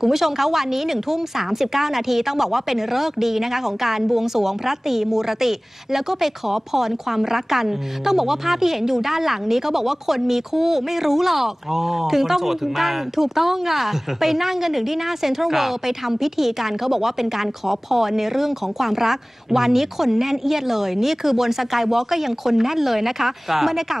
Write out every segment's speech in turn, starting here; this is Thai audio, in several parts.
คุณผู้ชมคะวันนี้1ทุ่ม39นาทีต้องบอกว่าเป็นเลิกษ์ดีนะคะ ของการบวงสรวงพระตรีมูรติ แล้วก็ไปขอพรความรักกันอืมต้องบอกว่าภาพที่เห็นอยู่ด้านหลังนี้เขาบอกว่าคนมีคู่ไม่รู้หรอกอ๋อถึงต้องคนโสดถึงมานั่งถูกต้องค่ะ ไปนั่งกันถึงที่หน้าเซ็นทรัลครัเวิบลด์ไปทำพิธีกันเขาบอกว่าเป็นการขอพรในเรื่องของความรัก วันนี้คนแน่นเอียดเลย นี่คือบนสกายวอล์กก็ยังคนแน่นเลยนะคะครับบรรยากาศ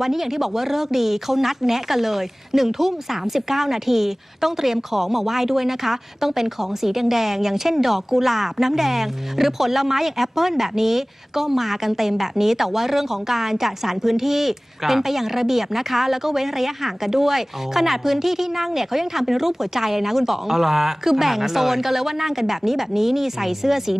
วันนี้อย่างที่บอกว่าเลิกษ์ดีเขานัดแนะกันเลย1ทุ่ม39นาทีต้องเตรียมของมาไหว้ด้วยนะคะ ต้องเป็นของสีแดงๆ อย่างเช่น ดอกกุหลาบน้ำแดงอืมหรือผลไม้อย่างแอปเปิลแบบนี้ ก็มากันเต็มแบบนี้ แต่ว่าเรื่องของการจัดสรรพื้นที่ ครับเป็นไปอย่างระเบียบนะคะ แล้วก็เว้นระยะห่างกันด้วย อ๋อ ขนาดพื้นที่ที่นั่งเนี่ยเขายังทำเป็นรูปหัวใจเลยนะคุณป๋อง เอาละฮะคือแบ่งขนาดโซนเลยกันเลยว่านั่งกันแบบนี้แบบนี้นี่ใส่อืมเสื้อสี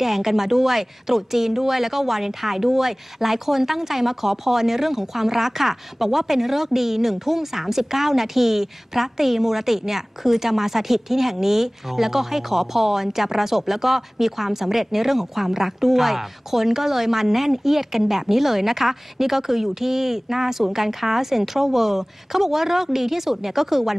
แดงกันมาด้วย ตรุษจีนด้วยแล้วก็วาเลนไทน์ด้วย หลายคนตั้งใจมาขอพรในเรื่องของความรักค่ะ บอกว่าเป็นเลิกษ์ดี1นึ่ทุ่ม39นาที พระตรีมูรติเนี่ยคือจะมาสถิตที่แห่งนี้อ๋อแล้วก็ให้ขอพรจะประสบแล้วก็มีความสำเร็จในเรื่องของความรักด้วยครับคนก็เลยมาแน่นเอียดกันแบบนี้เลยนะคะ นี่ก็คืออยู่ที่หน้าศูนย์การค้าเซ็นทรัลเวิลด์เขาบอกว่าเลิกษ์ดีที่สุดเนี่ยก็คือวัน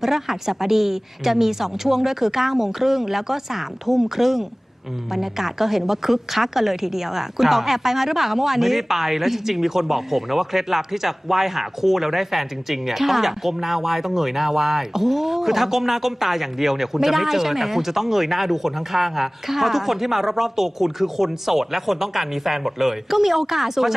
พฤหัสบดี จะมี 2 ช่วงด้วยคือ9โมงครึ่งแล้วก็3ทุ่มครึ่งอืม บรรยากาศก็เห็นว่าคึกคักกันเลยทีเดียวค่ะคุณครับปองแอบไปมาหรือเปล่าคะเมื่อวานไม่นี้ได้ไปแล้วจริงๆ มีคนบอกผมนะว่าเคล็ดลับที่จะไหว้หาคู่แล้วได้แฟนจริงๆเนี่ยค่ะต้องอย่าก้มหน้าไหว้ต้องเงยหน้าไหว้โอ้คือถ้าก้มหน้าก้มตาอย่างเดียวเนี่ยคุณไม่จะได้ไม่เจอใช่ไหมแต่คุณจะต้องเงยหน้าดูคนข้างๆฮะค่ะเพราะทุกคนที่มารอบๆตัวคุณคือคนโสดและคนต้องการมีแฟนหมดเลย ก็มีโอกาสสูเพงราะฉ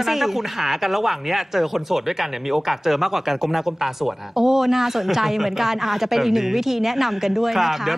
ะนั้นสิถ้าคุณหากันระหว่างเนี้ยเจอคนโสดด้วยกันเนี่ยมีโอกาสเจอมากกว่าการก้มหน้าก้มตาสวดฮะโอ้น่าสนใจเหมือนกันอาจจะเป็นอีกหนึ่งแบบนี้วิธีแนะนำกันด้วยครันะบคะเดี๋ยว